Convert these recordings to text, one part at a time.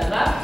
있다가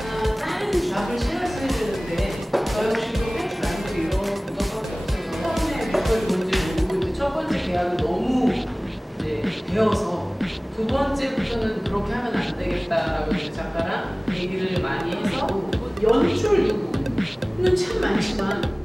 어, 다른 잡을 실었어야 되는데 저 역시도 할 줄 알고 이런 구석밖에 없어서 처음에 목걸이 뭔지 모르고 이제 첫 번째 계약이 너무 이제 배워서 두 번째부터는 그렇게 하면 안 되겠다라고 작가랑 얘기를 많이 해서 연출도 보면 참 많지만